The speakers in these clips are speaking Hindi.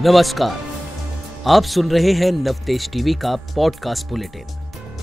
नमस्कार। आप सुन रहे हैं नवतेज टीवी का पॉडकास्ट बुलेटिन।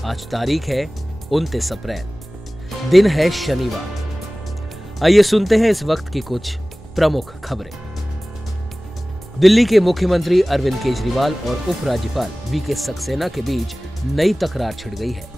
आज तारीख है उनतीस अप्रैल। दिन है शनिवार। आइए सुनते हैं इस वक्त की कुछ प्रमुख खबरें। दिल्ली के मुख्यमंत्री अरविंद केजरीवाल और उपराज्यपाल वी के सक्सेना के बीच नई तकरार छिड़ गई है।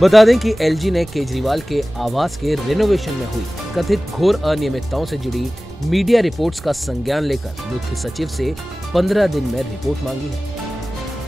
बता दें कि एलजी ने केजरीवाल के आवास के रिनोवेशन में हुई कथित घोर अनियमितताओं से जुड़ी मीडिया रिपोर्ट्स का संज्ञान लेकर मुख्य सचिव से 15 दिन में रिपोर्ट मांगी है।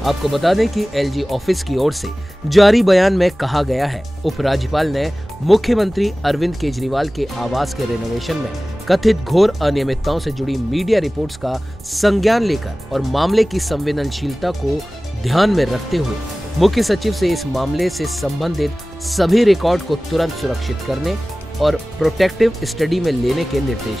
आपको बता दें कि एलजी ऑफ़िस की ओर से जारी बयान में कहा गया है, उपराज्यपाल ने मुख्यमंत्री अरविंद केजरीवाल के आवास के रेनोवेशन में कथित घोर अनियमितताओं से जुड़ी मीडिया रिपोर्ट्स का संज्ञान लेकर और मामले की संवेदनशीलता को ध्यान में रखते हुए मुख्य सचिव से इस मामले से संबंधित सभी रिकॉर्ड को तुरंत सुरक्षित करने और प्रोटेक्टिव स्टडी में लेने के निर्देश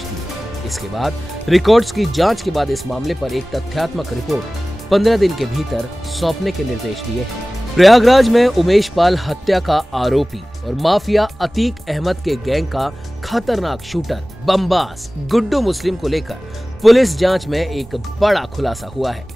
दिए। इसके बाद रिकॉर्ड्स की जाँच के बाद इस मामले पर एक तथ्यात्मक रिपोर्ट पंद्रह दिन के भीतर सौंपने के निर्देश दिए हैं। प्रयागराज में उमेश पाल हत्या का आरोपी और माफिया अतीक अहमद के गैंग का खतरनाक शूटर, बम्बास, गुड्डू मुस्लिम को लेकर पुलिस जाँच में एक बड़ा खुलासा हुआ है।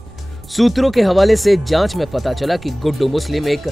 सूत्रों के हवाले से जाँच में पता चला कि गुड्डू मुस्लिम एक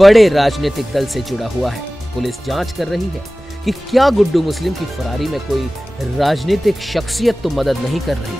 बड़े राजनीतिक दल से जुड़ा हुआ है। पुलिस जाँच कर रही है। कि क्या गुड्डू मुस्लिम की फरारी में कोई राजनीतिक शख्सियत तो मदद नहीं कर रही?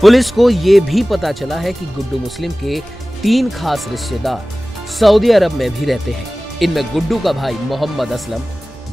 पुलिस को ये भी पता चला है कि गुड्डू मुस्लिम के तीन खास रिश्तेदार सऊदी अरब में भी रहते हैं। इनमें गुड्डू का भाई मोहम्मद असलम,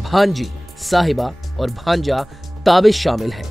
भांजी साहिबा और भांजा ताबिश शामिल है।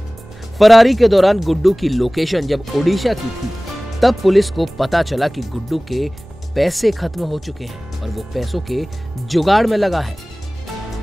फरारी के दौरान गुड्डू की लोकेशन जब ओडिशा की थी, तब पुलिस को पता चला कि गुड्डू के पैसे खत्म हो चुके हैं और वो पैसों के जुगाड़ में लगा है।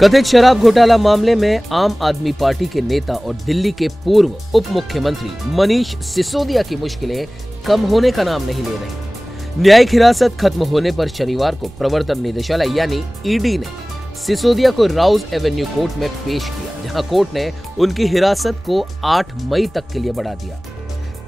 कथित शराब घोटाला मामले में आम आदमी पार्टी के नेता और दिल्ली के पूर्व उप मुख्यमंत्री मनीष सिसोदिया की मुश्किलें कम होने का नाम नहीं ले रही। न्यायिक हिरासत खत्म होने पर शनिवार को प्रवर्तन निदेशालय यानी ईडी ने सिसोदिया को राउज एवेन्यू कोर्ट में पेश किया, जहाँ कोर्ट ने उनकी हिरासत को 8 मई तक के लिए बढ़ा दिया।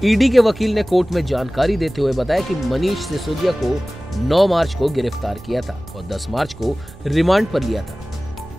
ईडी के वकील ने कोर्ट में जानकारी देते हुए बताया कि मनीष सिसोदिया को 9 मार्च को गिरफ़्तार किया था और 10 मार्च को रिमांड पर लिया था।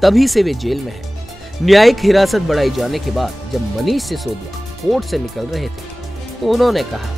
तभी से वे जेल में हैं। न्यायिक हिरासत बढ़ाई जाने के बाद जब मनीष सिसोदिया कोर्ट से निकल रहे थे तो उन्होंने कहा,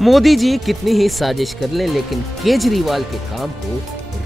मोदी जी, कितनी ही साजिश कर लें, लेकिन केजरीवाल के काम को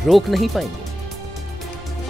रोक नहीं पाएँगे।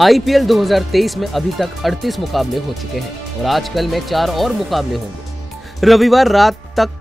आईपीएल 2023 में अभी तक 38 मुकाबले हो चुके हैं और आजकल में चार और मुकाबले होंगे। रविवार रात तक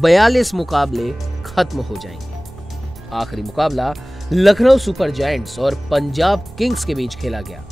42 मुकाबले खत्म हो जाएँगे। आखिरी मुकाबला लखनऊ सुपर जायंट्स और पंजाब किंग्स के बीच खेला गया।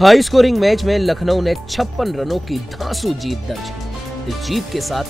हाई स्कोरिंग मैच में लखनऊ ने छप्पन रनों की धांसू जीत दर्ज की। इस जीत के साथ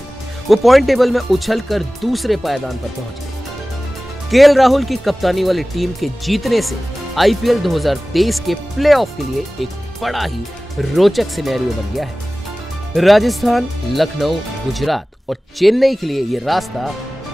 वो पॉइंट टेबल में उछलकर दूसरे पायदान पर पहुँच गए। केएल राहुल की कप्तानी वाली टीम के जीतने से आईपीएल 2023 के प्लेऑफ के लिए एक बड़ा ही रोचक सिनेरियो बन गया है। राजस्थान, लखनऊ, गुजरात और चेन्नई के लिए यह रास्ता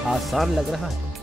आसान लग रहा है।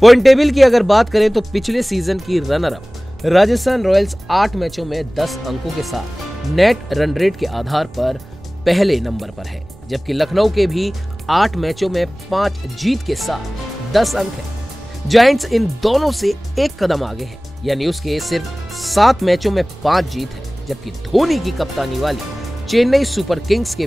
पॉइंट टेबल की अगर बात करें तो पिछले सीज़न की रनर अप राजस्थान रॉयल्स आठ मैचों में दस अंकों के साथ नेट रन रेट के आधार पर पहले नंबर पर है, जबकि लखनऊ के भी आठ मैचों में पाँच जीत के साथ दस अंक है। जायंट्स इन दोनों से एक कदम आगे है, यानी उसके सिर्फ़ सात मैचों में पाँच जीत है, जबकि धोनी की कप्तानी वाली चेन्नई सुपर किंग्स के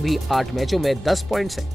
भी आठ मैचों में दस पॉइंट्स है।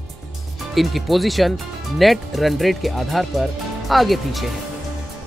इनकी पोजीशन नेट रन रेट के आधार पर आगे पीछे है।